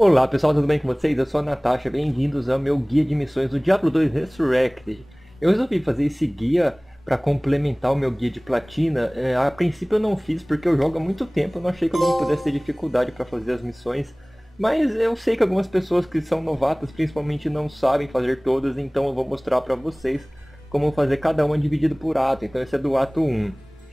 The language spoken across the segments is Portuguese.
Olá pessoal, tudo bem com vocês? Eu sou a Natasha, bem-vindos ao meu guia de missões do Diablo 2 Resurrected. Eu resolvi fazer esse guia para complementar o meu guia de platina. É, a princípio eu não fiz porque eu jogo há muito tempo, eu não achei que alguém pudesse ter dificuldade para fazer as missões. Mas eu sei que algumas pessoas que são novatas principalmente não sabem fazer todas, então eu vou mostrar para vocês como fazer cada uma dividido por ato. Então esse é do ato 1.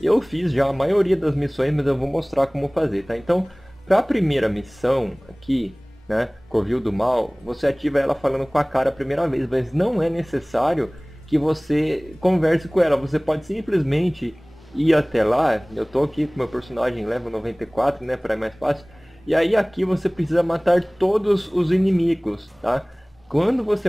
Eu fiz já a maioria das missões, mas eu vou mostrar como fazer, tá? Então, para a primeira missão aqui, né, Covil do Mal, você ativa ela falando com a cara a primeira vez, mas não é necessário que você converse com ela. Você pode simplesmente ir até lá. Eu tô aqui com meu personagem level 94, né, para mais fácil. E aí aqui você precisa matar todos os inimigos, tá? Quando você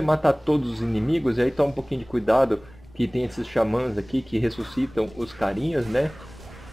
matar todos os inimigos, e aí toma um pouquinho de cuidado que tem esses xamãs aqui que ressuscitam os carinhas, né?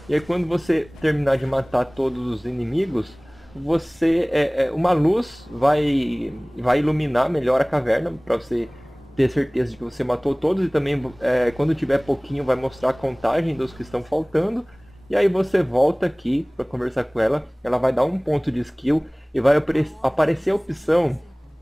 E aí quando você terminar de matar todos os inimigos, você é, é, uma luz vai vai iluminar melhor a caverna para você ter certeza de que você matou todos e também é, quando tiver pouquinho vai mostrar a contagem dos que estão faltando. E aí você volta aqui para conversar com ela ela vai dar um ponto de skill e vai aparecer a opção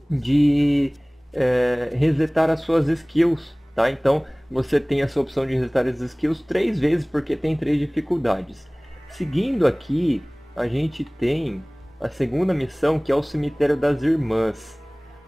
de é, resetar as suas skills tá? Então você tem essa opção de resetar as skills três vezes porque tem três dificuldades. Seguindo aqui a gente tem a segunda missão, que é o Cemitério das Irmãs.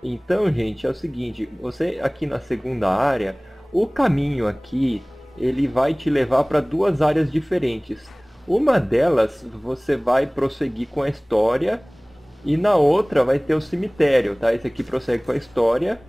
Então, gente, é o seguinte, você aqui na segunda área, o caminho aqui, ele vai te levar para duas áreas diferentes. Uma delas, você vai prosseguir com a história, e na outra vai ter o cemitério, tá? Esse aqui prossegue com a história,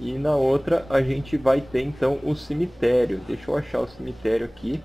e na outra a gente vai ter então o cemitério. Deixa eu achar o cemitério aqui.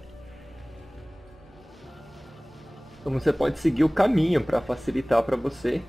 Então você pode seguir o caminho para facilitar para você.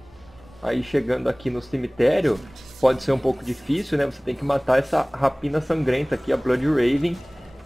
Aí chegando aqui no cemitério, pode ser um pouco difícil, né? Você tem que matar essa rapina sangrenta aqui, a Blood Raven.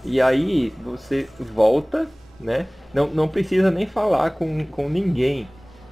E aí você volta, né? Não, não precisa nem falar com, com ninguém.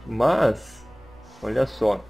Mas, olha só.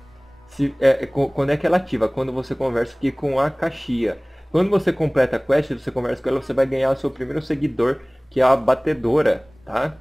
Se, é, é quando é que ela ativa? Quando você conversa aqui com a Caxia. Quando você completa a quest, você conversa com ela, você vai ganhar o seu primeiro seguidor, que é a batedora, tá?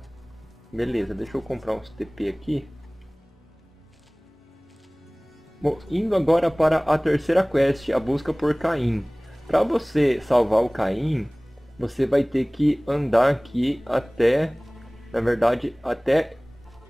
Beleza, deixa eu comprar uns TP aqui. Bom, indo agora para a terceira quest, a busca por Caim. Para você salvar o Caim, você vai ter que andar aqui até, na verdade, até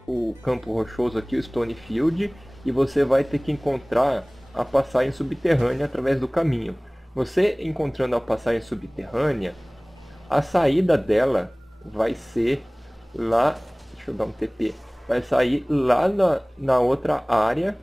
o campo rochoso aqui, o Stonefield, e você vai ter que encontrar a passagem subterrânea através do caminho. Você encontrando a passagem subterrânea, a saída dela vai ser lá deixa eu dar um TP, vai sair lá na, na outra área,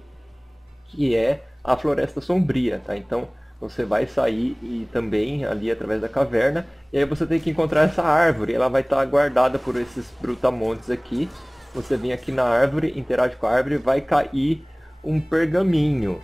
que é a Floresta Sombria, tá? Então, você vai sair e também ali através da caverna, e aí você tem que encontrar essa árvore, ela vai estar guardada por esses brutamontes aqui. Você vem aqui na árvore, interage com a árvore, vai cair um pergaminho.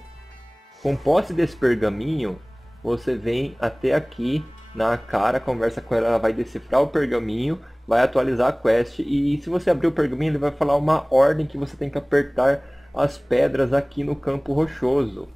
Com posse desse pergaminho, você vem até aqui na cara, conversa com ela, ela vai decifrar o pergaminho, vai atualizar a quest e se você abrir o pergaminho ele vai falar uma ordem que você tem que apertar as pedras aqui no campo rochoso.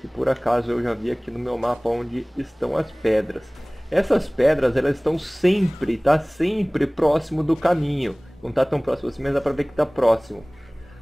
Que por acaso eu já vi aqui no meu mapa onde estão as pedras. Essas pedras elas estão sempre, tá sempre próximo do caminho. Não tá tão próximo assim, mas dá pra ver que tá próximo.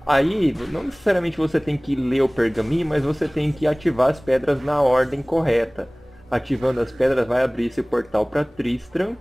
Aí, não necessariamente você tem que ler o pergaminho, mas você tem que ativar as pedras na ordem correta. Ativando as pedras vai abrir esse portal para Tristram.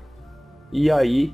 E aí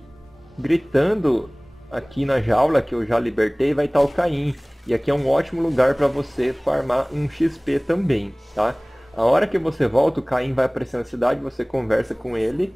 gritando aqui na jaula que eu já libertei vai estar o Caim. E aqui é um ótimo lugar para você farmar um XP também, tá? A hora que você volta, o Caim vai aparecer na cidade, você conversa com ele.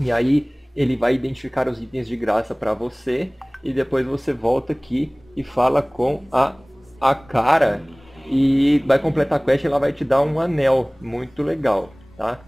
E aí ele vai identificar os itens de graça para você. E depois você volta aqui e fala com a, a cara. E vai completar a quest e ela vai te dar um anel. Muito legal, tá?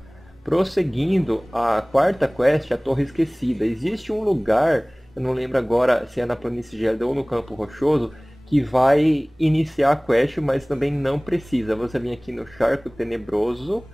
Prosseguindo, a quarta quest, a Torre Esquecida. Existe um lugar, eu não lembro agora se é na planície gelada ou no Campo Rochoso, que vai iniciar a quest, mas também não precisa. Você vem aqui no Charco Tenebroso,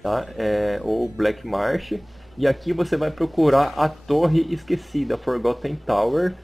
tá? É, ou Black Marsh, e aqui você vai procurar a Torre Esquecida, Forgotten Tower.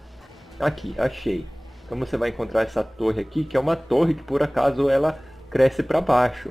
Aqui, achei. Então você vai encontrar essa torre aqui, que é uma torre que por acaso ela cresce para baixo.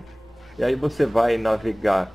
E aí você vai navegar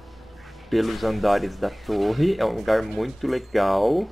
pelos andares da torre. É um lugar muito legal.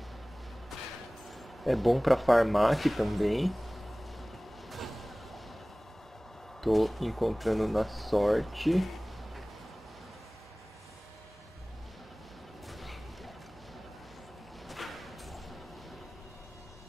É bom para farmar aqui também. Tô encontrando na sorte.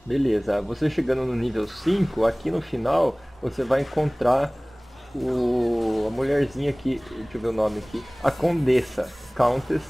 Beleza, você chegando no nível 5, aqui no final você vai encontrar o, a mulherzinha aqui, deixa eu ver o nome aqui, a Condessa, Countess,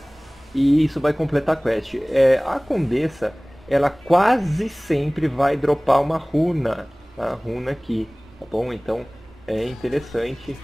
e isso vai completar a quest. É, a Condessa, ela quase sempre vai dropar uma runa, tá? runa aqui, tá bom? Então é interessante,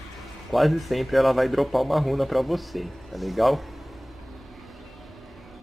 quase sempre ela vai dropar uma runa pra você, tá legal?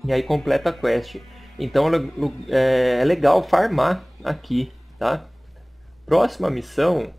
E aí completa a quest. Então é, é legal farmar aqui, tá? Próxima missão,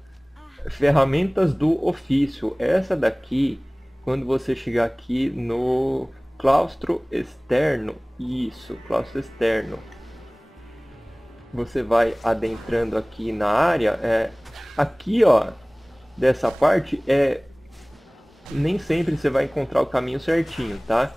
ferramentas do ofício. Essa daqui, quando você chegar aqui no claustro externo, isso, claustro externo, você vai adentrando aqui na área, é, aqui ó, dessa parte, é nem sempre você vai encontrar o caminho certinho, tá?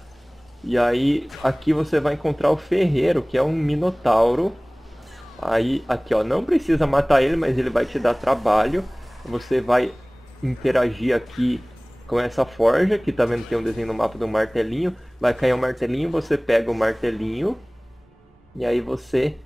E aí aqui você vai encontrar o ferreiro, que é um minotauro. Aí aqui ó, não precisa matar ele, mas ele vai te dar trabalho. Você vai interagir aqui com essa forja, que tá vendo tem um desenho no mapa do martelinho. Vai cair um martelinho, você pega o martelinho. E aí você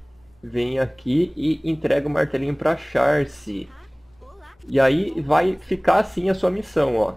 vem aqui e entrega o martelinho para Charce. E aí vai ficar assim a sua missão, ó.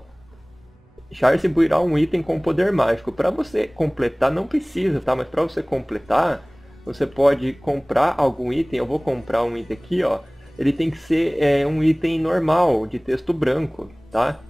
Charles imbuirá um item com poder mágico. Para você completar, não precisa, tá? Mas para você completar, você pode comprar algum item. Eu vou comprar um item aqui, ó. Ele tem que ser é, um item normal, de texto branco, tá?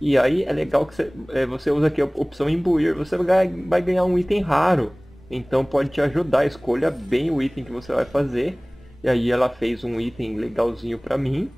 E aí é legal que você, é, você usa aqui a opção imbuir. Você vai, vai ganhar um item raro. Então pode te ajudar. Escolha bem o item que você vai fazer. E aí ela fez um item legalzinho para mim.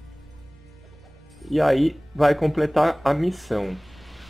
E aí vai completar a missão.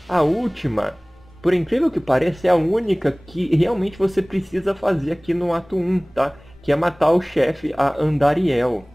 A última, por incrível que pareça, é a única que realmente você precisa fazer aqui no ato 1, tá? Que é matar o chefe, a Andariel.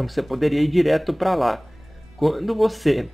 Então você poderia ir direto para lá. Quando você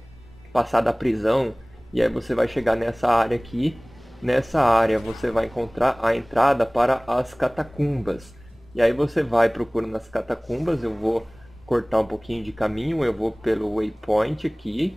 passar da prisão, e aí você vai chegar nessa área aqui, nessa área você vai encontrar a entrada para as catacumbas. E aí você vai procurando as catacumbas, eu vou cortar um pouquinho de caminho, eu vou pelo waypoint aqui,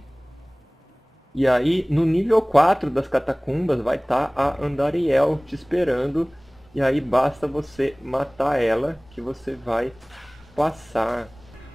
e aí, no nível 4 das catacumbas, vai estar tá a Andariel te esperando. E aí basta você matar ela, que você vai passar.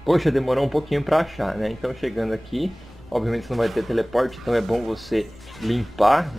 Poxa, demorou um pouquinho para achar, né? Então chegando aqui, obviamente você não vai ter teleporte, então é bom você limpar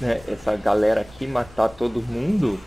né, essa galera aqui, matar todo mundo,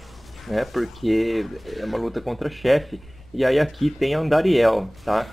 né? Porque é uma luta contra chefe. E aí aqui tem Andariel, tá?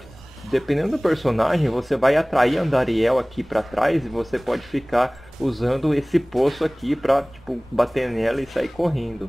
dependendo do personagem, você vai atrair Andariel aqui para trás e você pode ficar usando esse poço aqui para tipo, bater nela e sair correndo.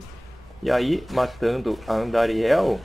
E aí, matando a Andariel,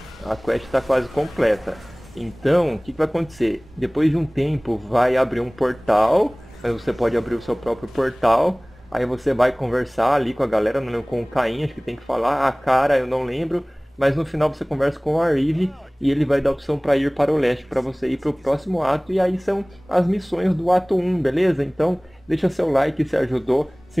a quest está quase completa. Então, o que, que, vai acontecer? Depois de um tempo, vai abrir um portal, mas você pode abrir o seu próprio portal. Aí você vai conversar ali com a galera, não lembro, com o Caim, acho que tem que falar, a cara, eu não lembro. Mas no final você conversa com o Arrive e ele vai dar a opção para ir para o leste, para você ir para o próximo ato. E aí são as missões do ato 1, beleza? Então deixa seu like se ajudou, se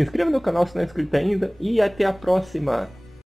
inscreva no canal se não é inscrito ainda e até a próxima!